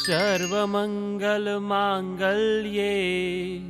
સર્વમંગલમાંગલ્યે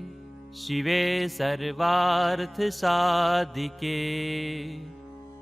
શિવે સર્વાર્થસાધિકે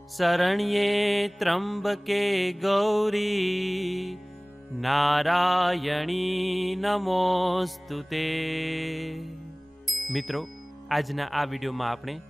શરણ્યે ત્રંબકે ગૌરી નારાયણી નમોસ્તુતે મિત્રો આજના આ વિડીયોમાં આપણે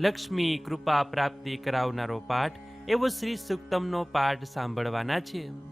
લક્ષ્મી કૃપા પ્રાપ્તિ કરાવનારો પાઠ એવો શ્રી સુક્તમનો પાઠ સાંભળવાના છે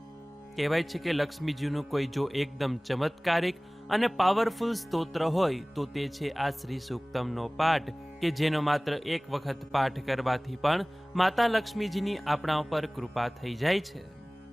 કહેવાય છે કે લક્ષ્મીજીનું કોઈ જો એકદમ ચમત્કારિક અને પાવરફુલ સ્તોત્ર હોય, તો તે છે આ શ્રી સૂક્તમનો પાઠ, કે જેનો માત્ર એક વખત પાઠ કરવાથી પણ માતા લક્ષ્મીજીની આપણા ઉપર કૃપા થઈ જાય છે.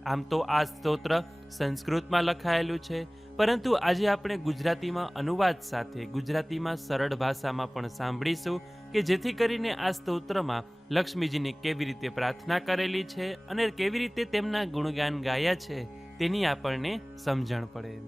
આમ તો આ સ્તોત્ર સંસ્કૃતમાં લખાયેલું છે, પરંતુ આજે આપણે ગુજરાતીમાં અનુવાદ સાથે ગુજરાતીમાં સરળ ભાષામાં પણ સાંભળીશું કે જેથી કરીને આ સ્તોત્રમાં લક્ષ્મીજીની કેવી રીતે પ્રાર્થના કરેલી છે અને કેવી રીતે તેમના ગુણગાન ગાયા છે તેની આપણને સમજણ પડે.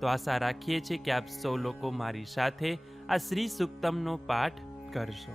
તો આશા રાખીએ છીએ કે આપ સૌ લોકો મારી સાથે આ શ્રી સુક્તમનો પાઠ કરશો.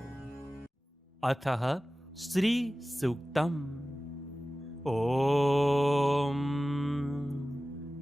અથ શ્રી સુક્તમ. ઓમ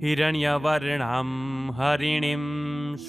હિરણ્યવર્ણાં હરિણીં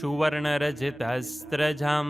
સુવર્ણરજતસ્ત્રજાં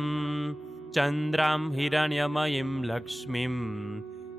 ચંદ્રાં હિરણ્યમયીં લક્ષ્મીં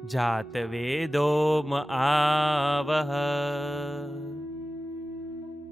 જાતવેદોમ આવહ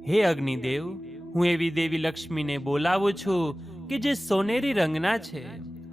હે અગ્નિદેવ હું એવી દેવી લક્ષ્મીને બોલાવું છું કે જે સોનેરી રંગના છે,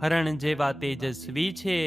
હરણ જેવા તેજસ્વી છે,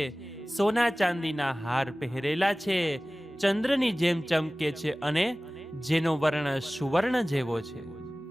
સોના ચાંદીના હાર પહેરેલા છે, ચંદ્રની જેમ ચમકે છે અને જેનો વર્ણ સુવર્ણ જેવો છે.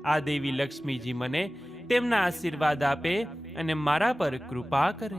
આ દેવી લક્ષ્મીજી મને તેમના આશીર્વાદ આપે અને મારા પર કૃપા કરે.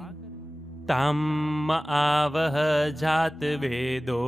તામ આવહ જાત વેદો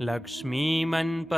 લક્ષ્મીમન્પગામિનીમ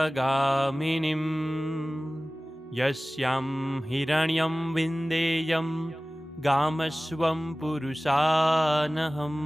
યસ્યામ હિરણ્યમ વિંદેયમ ગામસ્વમ પુરુષાનહમ.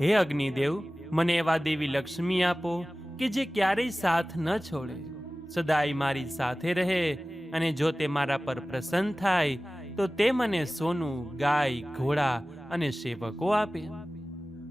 હે અગ્નિદેવ, મને એવા દેવી લક્ષ્મી આપો કે જે ક્યારેય સાથ ન છોડે. સદાય મારી સાથે રહે અને જો તે મારા પર પ્રસન્ન થાય, તો તે મને સોનું, ગાય, ઘોડા અને સેવકો આપે.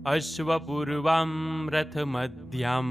અશ્વપૂર્વામ રથ મધ્યમ,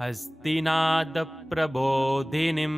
હસ્તિનાદ પ્રબોધિનીમ.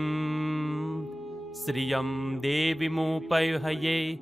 શ્રિયમ દેવીમુપય હયે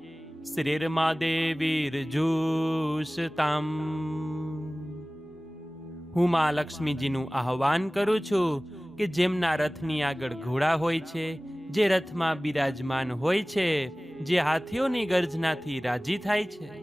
શ્રીર્મા દેવીર્જુષતામ હું મા લક્ષ્મીજીનું આહ્વાન કરું છું કે જેમના રથની આગળ ઘોડા હોય છે જે રથમાં બિરાજમાન હોય છે, જે હાથીઓની ગર્જનાથી રાજી થાય છે.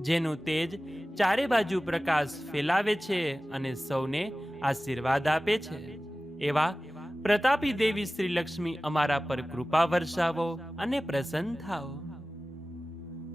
જેનું તેજ ચારે બાજુ પ્રકાશ ફેલાવે છે અને સૌને આશીર્વાદ આપે છે. એવા પ્રતાપી દેવી શ્રી લક્ષ્મી અમારા પર કૃપા વર્ષાવો અને પ્રસન્ન થાઓ.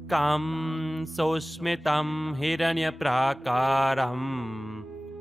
કામ સૌસ્મિતમ હિરણ્ય પ્રાકારમ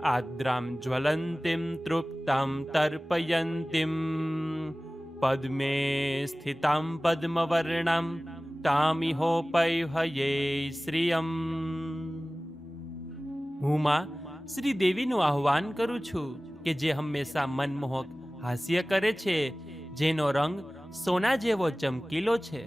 આદ્રામ જ્વલંતિમ તૃપ્તમ તર્પયંતીમ પદ્મે સ્થિતામ પદ્મવર્ણામ તામિહોપૈહયે શ્રિયમ હું માં શ્રી દેવીનું આહ્વાન કરું છું કે જે હંમેશા મનમોહક હાસ્ય કરે છે, જેનો રંગ સોના જેવો ચમકીલો છે,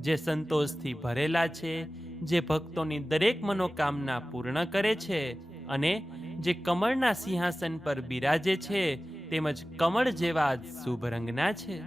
જે સંતોષથી ભરેલા છે, જે ભક્તોની દરેક મનોકામના પૂર્ણ કરે છે અને જે કમળના સિંહાસન પર બિરાજે છે તેમજ કમળ જેવા શુભ રંગના છે.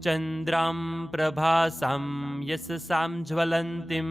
ચંદ્રામ પ્રભાસામ યશસામ જ્વલંતિમ.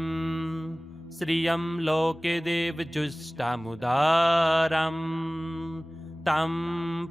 શ્રિયમ લોકે દેવ જુષ્ટામુદારામ તામ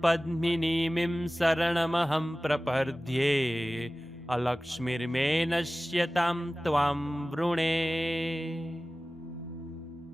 પદ્મિનીમિમ શરણમહં પ્રપદ્યે. અલક્ષ્મીર્મે નશ્યતામ ત્વામ વૃણે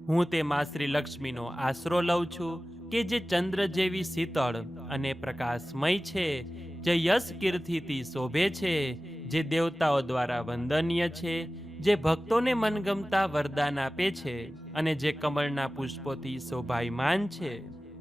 હું તે માં શ્રી લક્ષ્મીનો આશરો લઉં છું. કે જે ચંદ્ર જેવી શીતળ અને પ્રકાશમય છે, જે યશ કીર્તિથી શોભે છે, જે દેવતાઓ દ્વારા વંદનીય છે, જે ભક્તોને મનગમતા વરદાન આપે છે અને જે કમળના પુષ્પોથી શોભાયમાન છે.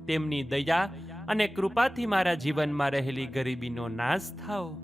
તેમની દયા અને કૃપાથી મારા જીવનમાં રહેલી ગરીબીનો નાશ થાઓ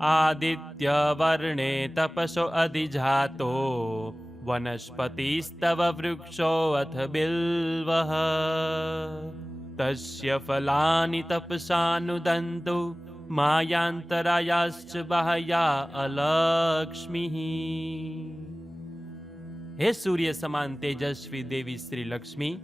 આદિત્ય વર્ણે તપસો અધિજાતો વનસ્પતિસ્તવ વૃક્ષો અથ બિલ્વઃ તસ્ય ફલાની તપસાનુદંતુ માયાંતરાયાશ્ચ બાહ્યા અલક્ષ્મી હે સૂર્ય સમાન તેજસ્વી દેવી શ્રી લક્ષ્મી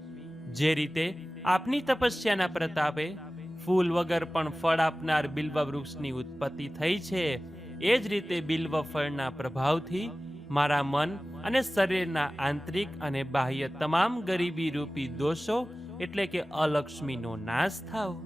જે રીતે આપની તપસ્યાના પ્રતાપે ફૂલ વગર પણ ફળ આપનાર બિલ્વ વૃક્ષની ઉત્પત્તિ થઈ છે એ જ રીતે બિલ્વ ફળના પ્રભાવથી મારા મન અને શરીરના આંતરિક અને બાહ્ય તમામ ગરીબી રૂપી દોષો એટલે કે અલક્ષ્મીનો નાશ થાવ.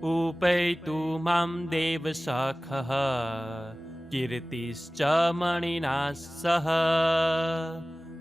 ઉપૈતુ મામ દેવ સખ, કીર્તિશ્ચ મણિના સહ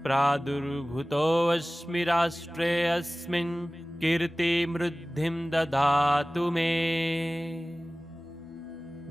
પ્રાદુર્ભૂતોऽસ્મિ રાષ્ટ્રે અસ્મિન કીર્તિ મૃદ્ધિમ દધાતુ મે.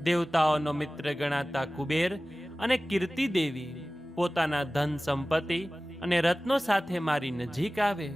દેવતાઓનો મિત્ર ગણાતા કુબેર અને કીર્તિ દેવી પોતાના ધન સંપત્તિ અને રત્નો સાથે મારી નજીક આવે.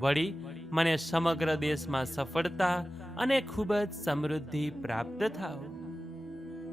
વળી, મને સમગ્ર દેશમાં સફળતા અને ખૂબ જ સમૃદ્ધિ પ્રાપ્ત થાવ.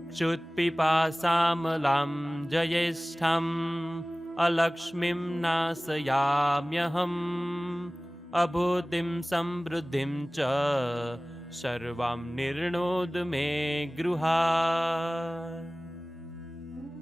ક્ષુત્પિપાસામલામ જયેષ્ઠમ, અલક્ષ્મીમ નાશયામ્યહમ અભૂતિમ સમૃદ્ધિમ ચ, સર્વામ નિર્ણોદ મે ગૃહા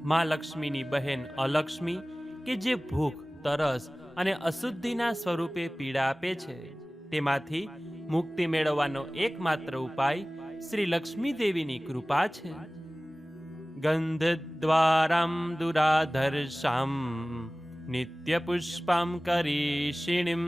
માં લક્ષ્મીની બહેન અલક્ષ્મી કે જે ભૂખ, તરસ અને અશુદ્ધિના સ્વરૂપે પીડા આપે છે. તેમાંથી મુક્તિ મેળવવાનો એકમાત્ર ઉપાય શ્રી લક્ષ્મી દેવીની કૃપા છે. ગંધદ્વારામ દુરાધર્ષામ નિત્ય કરી કરીષિણીમ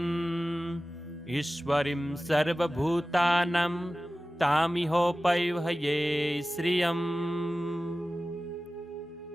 ઈશ્વરીમ સર્વભૂતાનામ, તામિહોપૈવહયે શ્રિયમ.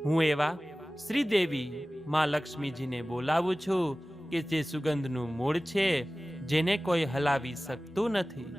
હું એવા શ્રીદેવી માં લક્ષ્મીજીને બોલાવું છું કે જે સુગંધનું મૂળ છે, જેને કોઈ હલાવી શકતું નથી,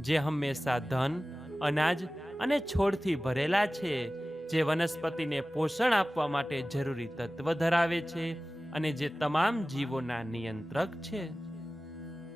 જે હંમેશા ધન, અનાજ અને છોડથી ભરેલા છે, જે વનસ્પતિને પોષણ આપવા માટે જરૂરી તત્વ ધરાવે છે અને જે તમામ જીવોના નિયંત્રક છે.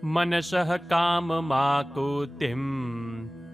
મનસઃ કામમાકુતિમ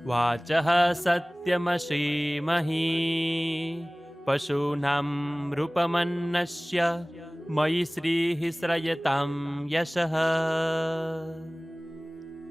વાચઃ સત્યમશીમહી પશૂનાં રૂપમન્નસ્ય મયી શ્રી શ્રયતામ યશ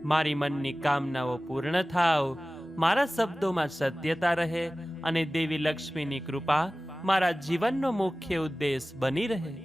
મારી મનની કામનાઓ પૂર્ણ થાવ, મારા શબ્દોમાં સત્યતા રહે અને દેવી લક્ષ્મીની કૃપા મારા જીવનનો મુખ્ય ઉદ્દેશ બની રહે.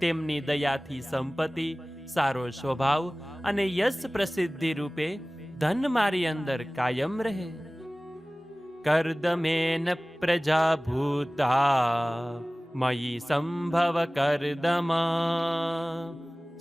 તેમની દયાથી સંપત્તિ, સારો સ્વભાવ અને યશ પ્રસિદ્ધિ રૂપે ધન મારી અંદર કાયમ રહે. કર્દમેન प्रजा भूता મયી સંભવ कर्दमा।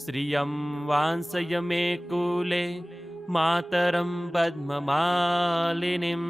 श्रियं વાંસય મે કુલે માતરમ પદ્મમાલિનીમ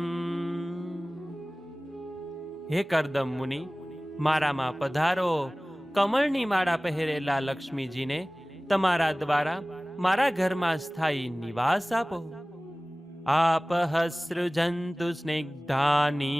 હે કરદમ મુનિ મારામાં પધારો કમળની માળા પહેરેલા લક્ષ્મીજીને તમારા દ્વારા મારા ઘરમાં સ્થાયી નિવાસ આપો। આપહ स्निग्धानि,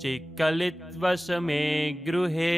चिक्कलित्वशमे गृहे।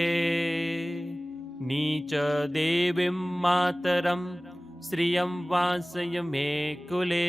नीच ગૃહે નીચ श्रियं માતરમ मे कुले।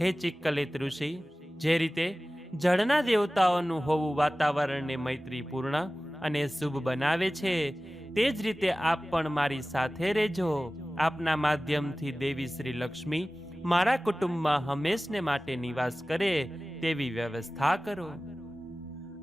હે ચિક્કલિત ઋષિ જે રીતે જળના દેવતાઓનું હોવું વાતાવરણને મૈત્રીપૂર્ણ અને શુભ બનાવે છે, તે જ રીતે આપ પણ મારી સાથે રહેજો. આપના માધ્યમથી દેવી શ્રી લક્ષ્મી મારા કુટુંબમાં હંમેશને માટે નિવાસ કરે તેવી વ્યવસ્થા કરો.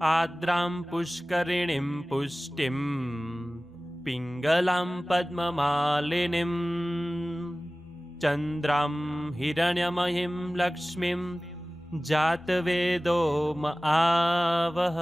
આદ્રામ પુષ્કરિણીમ પુષ્ટિમ, પિંગલામ પદ્મમાલિનીમ, ચંદ્રામ હિરણ્યમહિમ લક્ષ્મીમ, જાતવેદોમ આવહ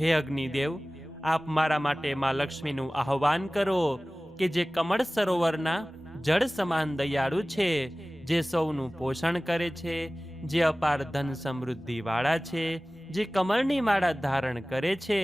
હે અગ્નિદેવ આપ મારા માટે માં લક્ષ્મીનું આહ્વાન કરો કે જે કમળ સરોવરના જળ સમાન દયાળુ છે, જે સૌનું પોષણ કરે છે, જે અપાર ધન સમૃદ્ધિ વાળા છે, જે કમળની માળા ધારણ કરે છે,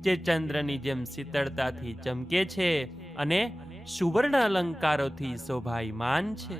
જે ચંદ્રની જેમ શીતળતાથી ચમકે છે અને સુવર્ણ અલંકારોથી શોભાયમાન છે.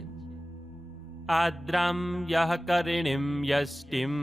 આદ્રામ યહ કરિણીમ યષ્ટિમ,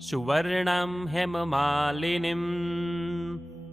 સુવર્ણામ હેમમાલિનીમ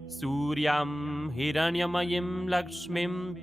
સૂર્યામ હિરણ્યમયીમ લક્ષ્મીમ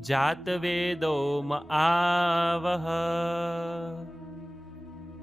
જાતવેદોમ આવહ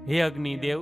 હે અગ્નિદેવ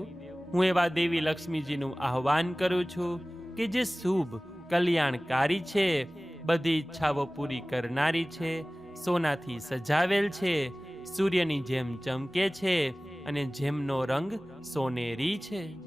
હું એવા દેવી લક્ષ્મીજીનું આહ્વાન કરું છું કે જે શુભ, કલ્યાણકારી છે, બધી ઈચ્છાઓ પૂરી કરનારી છે, સોનાથી સજાવેલ છે, સૂર્યની જેમ ચમકે છે અને જેમનો રંગ સોનેરી છે.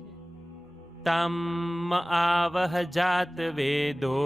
તમ આવહ જાત વેદો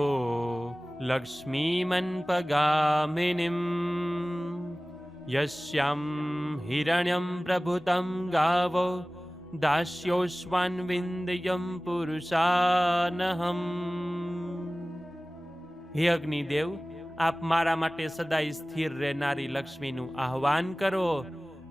લક્ષ્મીમન પગામિનીમ યસ્યામ હિરણ્યમ પ્રભુતમ ગાવો દાસ્યોશ્વાન વિંદયમ પુરુષાનહમ હે અગ્નિદેવ આપ મારા માટે સદાય સ્થિર રહેનારી લક્ષ્મીનું આહ્વાન કરો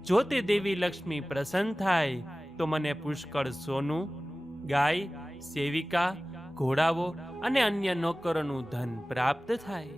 જો તે દેવી લક્ષ્મી પ્રસન્ન થાય તો મને પુષ્કળ સોનું ગાય, સેવિકા, ઘોડાઓ અને અન્ય નોકરોનું ધન પ્રાપ્ત થાય.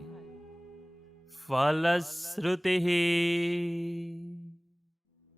ફલશ્રુતિ.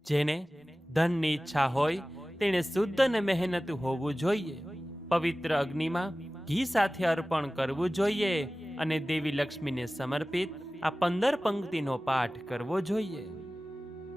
જેને ધનની ઈચ્છા હોય, તેણે શુદ્ધ અને મહેનત હોવું જોઈએ. પવિત્ર અગ્નિમાં ઘી સાથે અર્પણ કરવું જોઈએ અને દેવી લક્ષ્મીને સમર્પિત આ પંદર પંક્તિનો પાઠ કરવો જોઈએ.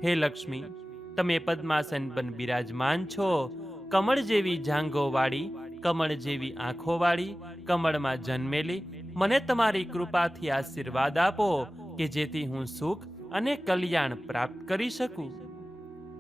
હે લક્ષ્મી, તમે પદ્માસન પર બિરાજમાન છો. કમળ જેવી જાંઘોવાળી, કમળ જેવી આંખોવાળી, કમળમાં જન્મેલી, મને તમારી કૃપાથી આશીર્વાદ આપો કે જેથી હું સુખ અને કલ્યાણ પ્રાપ્ત કરી શકું.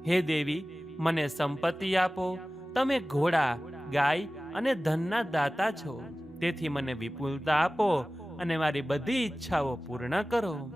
હે દેવી, મને સંપત્તિ આપો. તમે ઘોડા, ગાય અને ધનના દાતા છો. તેથી મને વિપુલતા આપો અને મારી બધી ઈચ્છાઓ પૂર્ણ કરો.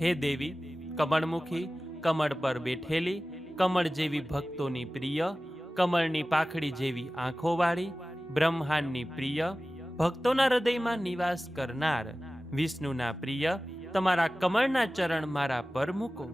હે દેવી, કમળમુખી, કમળ પર બેઠેલી, કમળ જેવી ભક્તોની પ્રિય કમળની પાખડી જેવી આંખોવાળી, બ્રહ્માંડની પ્રિય, ભક્તોના હૃદયમાં નિવાસ કરનાર વિષ્ણુના પ્રિય, તમારા કમળના ચરણ મારા પર મૂકો.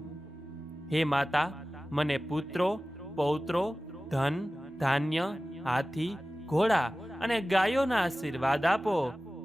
હે માતા, મને પુત્રો, પૌત્રો, ધન, ધાન્ય, હાથી, ઘોડા અને ગાયોના આશીર્વાદ આપો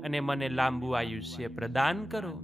અને મને લાંબુ આયુષ્ય પ્રદાન કરો.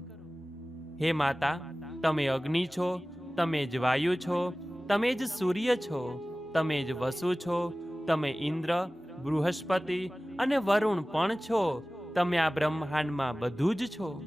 હે માતા, તમે અગ્નિ છો, તમે જ વાયુ છો, તમે જ સૂર્ય છો. તમે જ વસુ છો, તમે ઇન્દ્ર, બૃહસ્પતિ અને વરુણ પણ છો, તમે આ બ્રહ્માંડમાં બધું જ છો.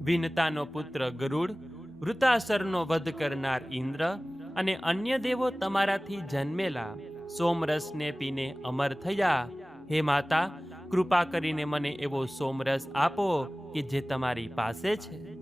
વિનતાનો પુત્ર ગરુડ, વૃતાસરનો વધ કરનાર ઇન્દ્ર અને અન્ય દેવો તમારાથી જન્મેલા, સોમરસને પીને અમર થયા. હે માતા, કૃપા કરીને મને એવો સોમરસ આપો કે જે તમારી પાસે છે.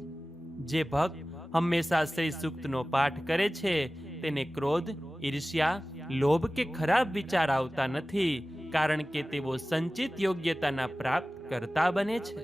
જે ભક્ત હંમેશા શ્રી સૂક્તનો પાઠ કરે છે, તેને ક્રોધ, ઈર્ષ્યા લોભ કે ખરાબ વિચાર આવતા નથી, કારણ કે તેઓ સંચિત યોગ્યતાના પ્રાપ્ત કરતા બને છે.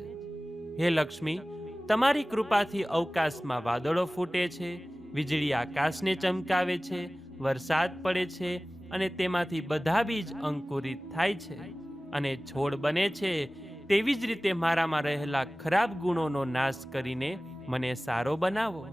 હે લક્ષ્મી, તમારી કૃપાથી અવકાશમાં વાદળો ફૂટે છે, વીજળી આકાશને ચમકાવે છે, વરસાદ પડે છે અને તેમાંથી બધા બીજ અંકુરિત થાય છે અને છોડ બને છે, તેવી જ રીતે મારામાં રહેલા ખરાબ ગુણોનો નાશ કરીને મને સારો બનાવો.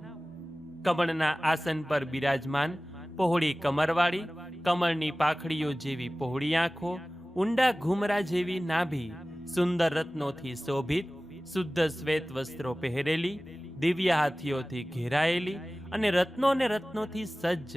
કમળના આસન પર બિરાજમાન, પહોળી કમરવાળી કમળની પાખડીઓ જેવી પહોળી આંખો, ઊંડા ઘૂમરા જેવી નાભી, સુંદર રત્નોથી શોભિત, શુદ્ધ શ્વેત વસ્ત્રો પહેરેલી, દિવ્ય હાથીઓથી ઘેરાયેલી અને રત્નો અને રત્નોથી સજ્જ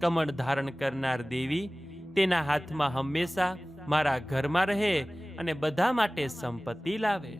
કમળ ધારણ કરનાર દેવી તેના હાથમાં હંમેશા મારા ઘરમાં રહે અને બધા માટે સંપત્તિ લાવે.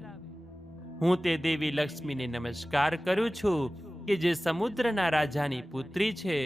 હું તે દેવી લક્ષ્મીને નમસ્કાર કરું છું કે જે સમુદ્રના રાજાની પુત્રી છે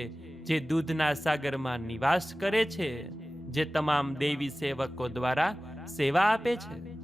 જે દૂધના સાગરમાં નિવાસ કરે છે, જે તમામ દેવી સેવકો દ્વારા સેવા આપે છે,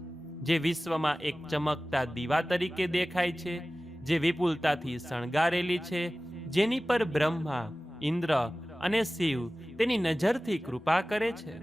જે વિશ્વમાં એક ચમકતા દીવા તરીકે દેખાય છે, જે વિપુલતાથી શણગારેલી છે, જેની પર બ્રહ્મા, ઇન્દ્ર અને શિવ તેની નજરથી કૃપા કરે છે.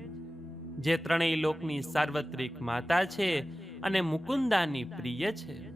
જે ત્રણેય લોકની સાર્વત્રિક માતા છે અને મુકુંદાની પ્રિય છે.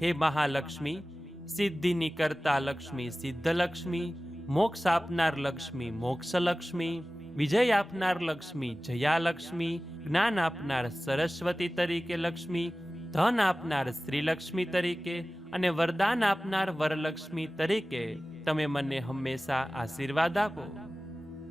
હે મહાલક્ષ્મી, સિદ્ધિની કરતા લક્ષ્મી સિદ્ધલક્ષ્મી મોક્ષ આપનાર લક્ષ્મી મોક્ષલક્ષ્મી વિજય આપનાર લક્ષ્મી જયાલક્ષ્મી જ્ઞાન આપનાર સરસ્વતી તરીકે લક્ષ્મી. ધન આપનાર શ્રીલક્ષ્મી તરીકે અને વરદાન આપનાર વરલક્ષ્મી તરીકે તમે મને હંમેશા આશીર્વાદ આપો.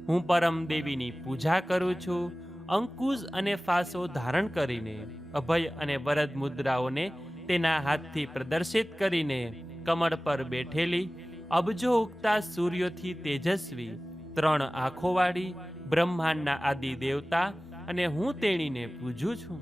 હું પરમ દેવીની પૂજા કરું છું. અંકુશ અને ફાસો ધારણ કરીને, અભય અને વરદ મુદ્રાઓને તેના હાથથી પ્રદર્શિત કરીને કમળ પર બેઠેલી અબજો ઉગતા સૂર્યોથી તેજસ્વી, ત્રણ આંખોવાળી, બ્રહ્માંડના આદિ દેવતા અને હું તેણીને પૂજું છું.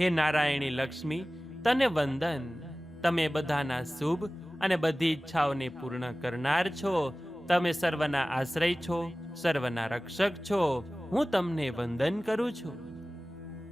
હે નારાયણી લક્ષ્મી, તને વંદન. તમે બધાના શુભ અને બધી ઈચ્છાઓને પૂર્ણ કરનાર છો. તમે સર્વના આશ્રય છો, સર્વના રક્ષક છો. હું તમને વંદન કરું છું.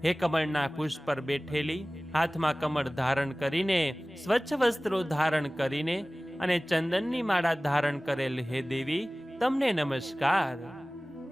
હે કમળના પુષ્પ પર બેઠેલી, હાથમાં કમળ ધારણ કરીને, સ્વચ્છ વસ્ત્રો ધારણ કરીને અને ચંદનની માળા ધારણ કરેલ હે દેવી, તમને નમસ્કાર.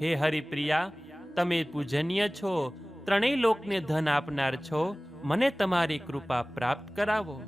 હે હરિપ્રિયા, તમે પૂજનીય છો, ત્રણેય લોકને ધન આપનાર છો, મને તમારી કૃપા પ્રાપ્ત કરાવો.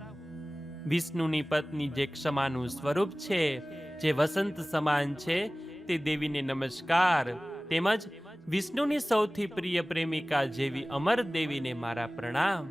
વિષ્ણુની પત્ની જે ક્ષમાનું સ્વરૂપ છે, જે વસંત સમાન છે, તે દેવીને નમસ્કાર. તેમજ વિષ્ણુની સૌથી પ્રિય પ્રેમિકા જેવી અમર દેવીને મારા પ્રણામ.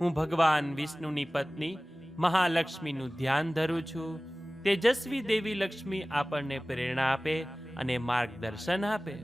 હું ભગવાન વિષ્ણુની પત્ની મહાલક્ષ્મીનું ધ્યાન ધરું છું. તેજસ્વી દેવી લક્ષ્મી આપણને પ્રેરણા આપે અને માર્ગદર્શન આપે.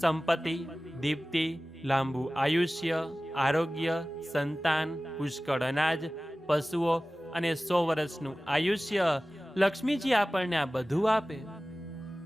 સંપત્તિ, દીપ્તિ, લાંબુ આયુષ્ય, આરોગ્ય, સંતાન, પુષ્કળ અનાજ, પશુઓ અને સો વર્ષનું આયુષ્ય લક્ષ્મીજી આપણને આ બધું આપે.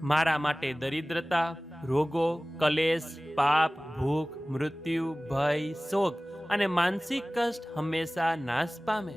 મારા માટે દરિદ્રતા, રોગો, કલેશ, પાપ, ભૂખ, મૃત્યુ, ભય, શોક અને માનસિક કષ્ટ હંમેશા નાશ પામે.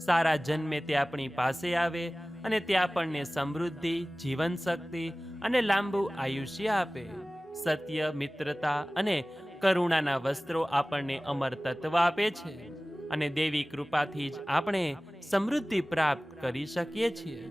સારા જન્મે તે આપણી પાસે આવે અને તે આપણને સમૃદ્ધિ જીવન શક્તિ અને લાંબુ આયુષ્ય આપે. સત્ય, મિત્રતા અને કરુણાના વસ્ત્રો આપણને અમર તત્વ આપે છે અને દેવી કૃપાથી જ આપણે સમૃદ્ધિ પ્રાપ્ત કરી શકીએ છીએ.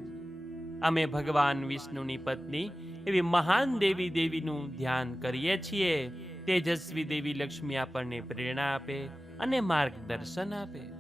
અમે ભગવાન વિષ્ણુની પત્ની એવી મહાન દેવી દેવીનું ધ્યાન કરીએ છીએ. તેજસ્વી દેવી લક્ષ્મી આપણને પ્રેરણા આપે અને માર્ગદર્શન આપે.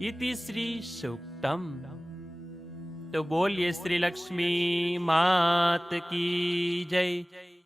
ઇતિ શ્રી સુક્તમ તો બોલીએ શ્રી લક્ષ્મી માત કી જય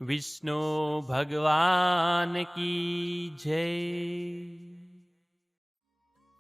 વિષ્ણુ ભગવાન કી જય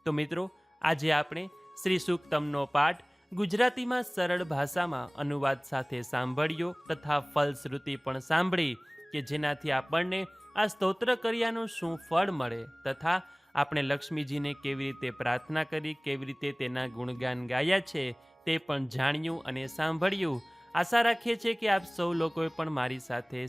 તો મિત્રો આજે આપણે શ્રી સુક્તમનો પાઠ ગુજરાતીમાં સરળ ભાષામાં અનુવાદ સાથે સાંભળ્યો તથા ફલશ્રુતિ પણ સાંભળી કે જેનાથી આપણને આ સ્તોત્ર કર્યાનું શું ફળ મળે તથા આપણે લક્ષ્મીજીને કેવી રીતે પ્રાર્થના કરી, કેવી રીતે તેના ગુણગાન ગાયા છે તે પણ જાણ્યું અને સાંભળ્યું. આશા રાખીએ છીએ કે આપ સૌ લોકોએ પણ મારી સાથે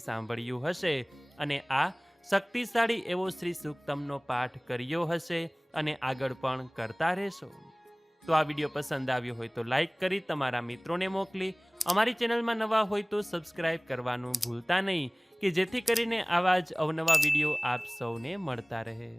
સાંભળ્યું હશે અને આ શક્તિશાળી એવો શ્રી સુક્તમનો પાઠ કર્યો હશે અને આગળ પણ કરતા રહેશો. તો આ વીડિયો પસંદ આવ્યો હોય તો લાઈક કરી, તમારા મિત્રોને મોકલી, અમારી ચેનલમાં નવા હોય તો સબસ્ક્રાઇબ કરવાનું ભૂલતા નહીં, કે જેથી કરીને આવા જ અવનવા વીડિયો આપ સૌને મળતા રહે.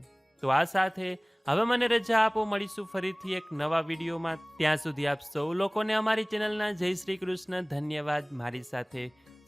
તો આ સાથે હવે મને રજા આપો, મળીશું ફરીથી એક નવા વિડીયોમાં. ત્યાં સુધી આપ સૌ લોકોને અમારી ચેનલના જય શ્રી કૃષ્ણ ધન્યવાદ. મારી સાથે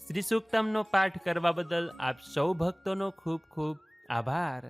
શ્રી સુક્તમનો પાઠ કરવા બદલ આપ સૌ ભક્તોનો ખૂબ ખૂબ આભાર.